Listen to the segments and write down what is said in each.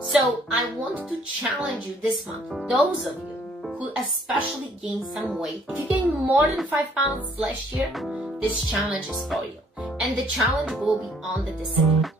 So I want to challenge you this month, those of you who especially gained some weight. If you gained more than five pounds last year, this challenge is for you. And the challenge will be on the discipline,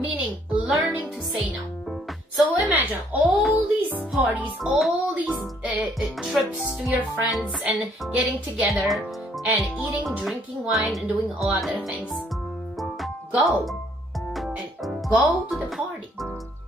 meaning learning to say no. So imagine all these parties, all these uh, uh, trips to your friends and getting together and eating, drinking wine and doing all other things. Go and go to the party,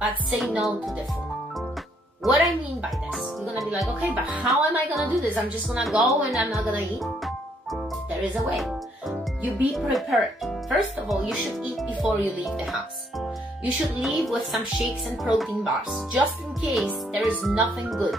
but say no to the food. What I mean by this, you're gonna be like, okay, but how am I gonna do this? I'm just gonna go and I'm not gonna eat. There is a way. You be prepared. First of all, you should eat before you leave the house. You should leave with some shakes and protein bars, just in case there is nothing good.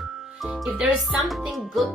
If there is something good